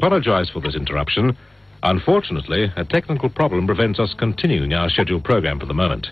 apologize for this interruption. Unfortunately, a technical problem prevents us continuing our scheduled program for the moment.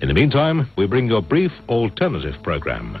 In the meantime, we bring you a brief alternative program.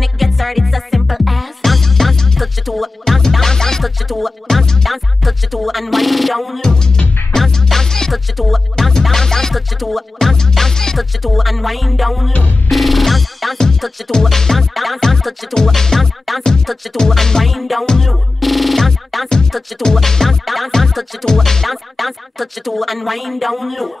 touch your toe, dance, dance, dance, touch it all. dance, dance, touch it all and wind down low.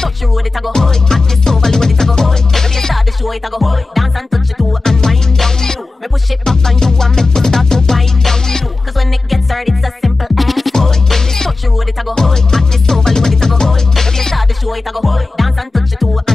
Touch your road, it a go hoy. At this overload, it a go hoy. if you start the show, it a go hoy. Dance and touch it toe and wind down low. Me push it back on you and make you start to wind down low. 'Cause when it gets hard, it's a simple ass hoy. When this touch your road, it a go hoy. At this overload, it a go hoy. if you start the show, it a go hoy. Dance and touch your toe.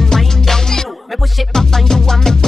Me push it back on you and me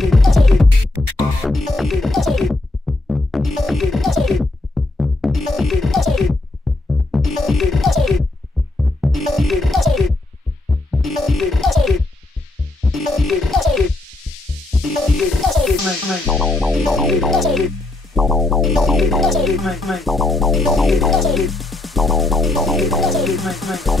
Thank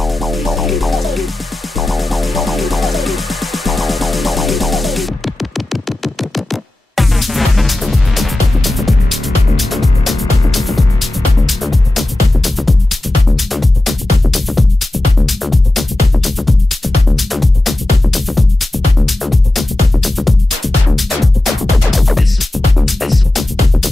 you.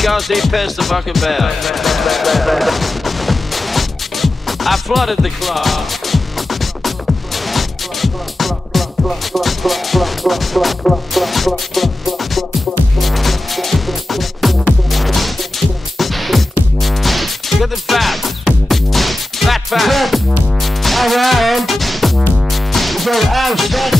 Because they pissed the fucking bell. I flooded the club.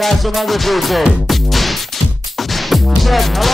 That flooded by some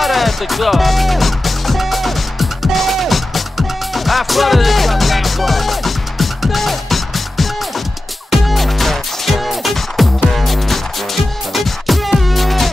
Flooded the club. The goddamn club.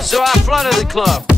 So I flooded the club.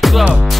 The club.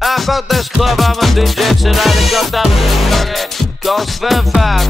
I got this club, I'm a DJ tonight, I got that goes Sven Fab.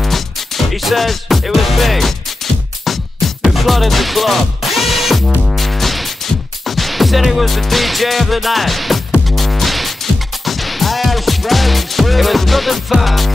He says it was me who flooded the club. He said he was the DJ of the night. I was It was good and fast.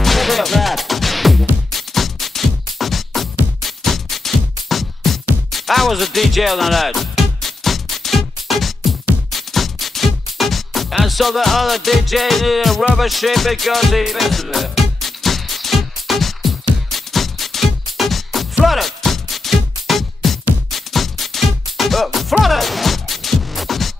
I was a DJ on the so the other DJ needed a rubber shape because he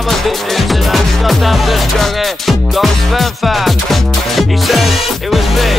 drama teachers and I stopped up this jockey called Sven Fab. He said it was me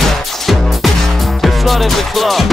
who flooded the club.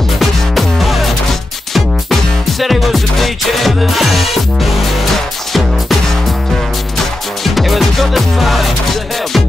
He said he was the DJ of the night. It was a good five to him.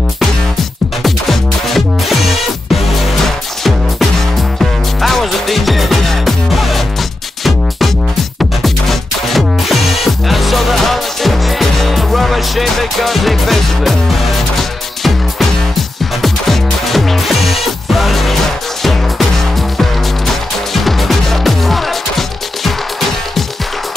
Shape because he pissed